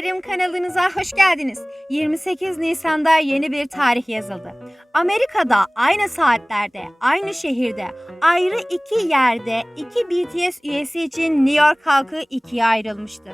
severlerim kanalınıza hoş geldiniz. 28 Nisan'da yeni bir tarih yazıldı. Amerika'da aynı saatlerde, aynı şehirde, ayrı iki yerde iki BTS üyesi için New York halkı ikiye ayrılmıştı.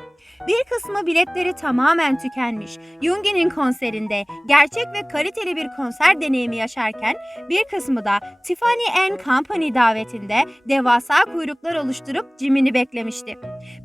Bir kısmı biletleri tamamen tükenmiş. Yoongi'nin konserinde gerçek ve kaliteli bir konser deneyimi yaşarken bir kısmı da Tiffany and Company davetinde devasa kuyruklar oluşturup Jimin'i beklemişti.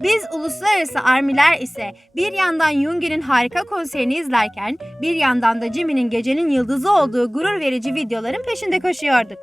Biz uluslararası armiler ise bir yandan Yoongi'nin harika konserini izlerken bir yandan da Jimin'in gecenin yıldızı olduğu gurur verici videoların peşinde koşuyorduk.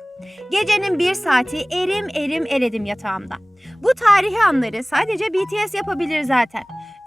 Gecenin bir saati erim erim eredim yatağımda. Bu tarihi anları sadece BTS yapabilir zaten.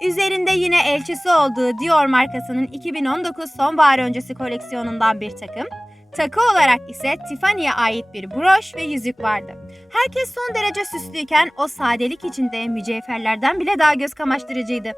Üzerinde yine elçisi olduğu Dior markasının 2019 sonbahar öncesi koleksiyonundan bir takım, takı olarak ise Tiffany'ye ait bir broş ve yüzük vardı. Herkes son derece süslüyken o sadelik içinde mücevherlerden bile daha göz kamaştırıcıydı.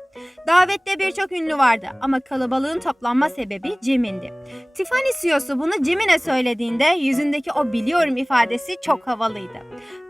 Davette birçok ünlü vardı ama kalabalığın toplanma sebebi Jimin'di. Tiffany CEO'su bunu Jimin'e söylediğinde yüzündeki o biliyorum ifadesi çok havalıydı.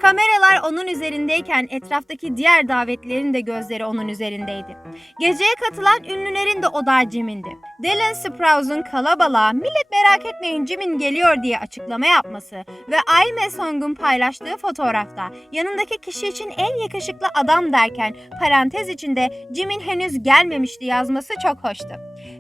Kameralar onun üzerindeyken etraftaki diğer davetlilerin de gözleri onun üzerindeydi. Geceye katılan ünlülerin de odağı Jimin'di. Dylan Sprouse'un kalabalığa millet merak etmeyin Jimin geliyor diye açıklama yapması ve Aime Song'un paylaştığı fotoğrafta yanındaki kişi için en yakışıklı adam derken parantez içinde Jimin henüz gelmemişti yazması çok hoştu.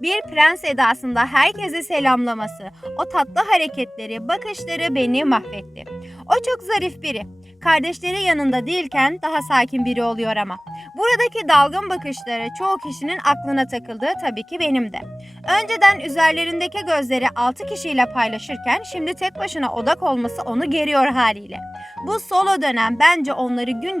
Bir prens edasında herkesi selamlaması, o tatlı hareketleri, bakışları beni mahvetti. O çok zarif biri. Kardeşleri yanında değilken daha sakin biri oluyor ama. Buradaki dalgın bakışları çoğu kişinin aklına takıldığı tabii ki benim de. Önceden üzerlerindeki gözleri 6 kişiyle paylaşırken şimdi tek başına odak olması onu geriyor haliyle. Bu solo dönem bence onları gün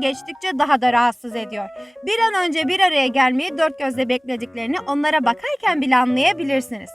geçtikçe daha da rahatsız ediyor. Bir an önce bir araya gelmeyi dört gözle beklediklerini onlara bakarken bile anlayabilirsiniz.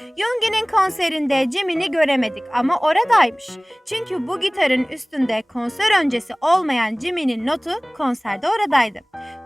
Yoongi'nin konserinde Jimin'i göremedik ama oradaymış. Çünkü bu gitarın üstünde konser öncesi olmayan Jimin'in notu konserde oradaydı.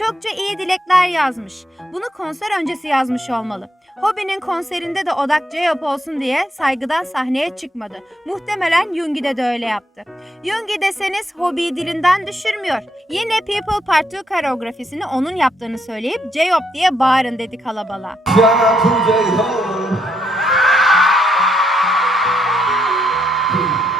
Çokça iyi dilekler yazmış. Bunu konser öncesi yazmış olmalı. Hobby'nin konserinde de odak J-Hope olsun diye saygıdan sahneye çıkmadı. Muhtemelen Yoongi de öyle yaptı. Yoongi deseniz Hobby'yi dilinden düşürmüyor. Yine People Part 2 koreografisini onun yaptığını söyleyip J-Hope diye bağırın dedi kalabalığa.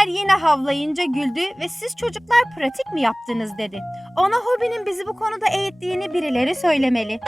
Fanlar yine havlayınca güldü ve siz çocuklar pratik mi yaptınız dedi. Ona Hobby'nin bizi bu konuda eğittiğini birileri söylemeli.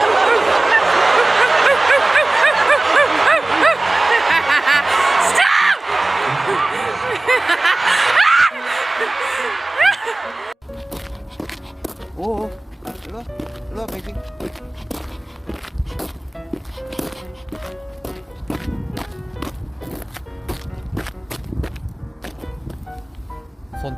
손.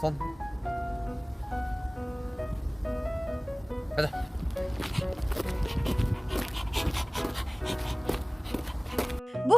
손. 가자.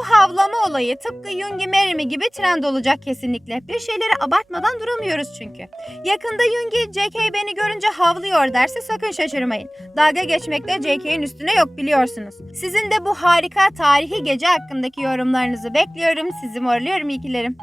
Bu havlama olayı tıpkı Yungi Merimi gibi trend olacak kesinlikle. Bir şeyleri abartmadan duramıyoruz çünkü. Yakında Yungi JK beni görünce havlıyor derse sakın şaşırmayın. Dalga geçmekle JK'nin üstüne yok biliyorsunuz. Sizin de bu harika tarihi gece hakkındaki yorumlarınızı bekliyorum. Sizi morluyorum ikilerim.